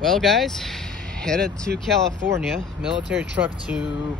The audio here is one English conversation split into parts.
Well, guys, headed to California, military truck to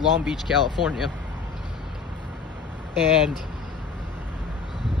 Long Beach, California. And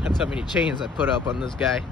that's how many chains I put up on this guy.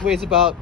Weighs about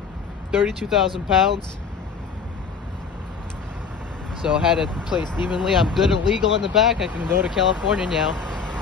32,000 pounds. So I had it placed evenly. I'm good and legal in the back. I can go to California now.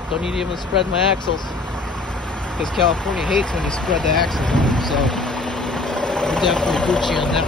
Don't need to even spread my axles. Because California hates when you spread the axles. So definitely Gucci on that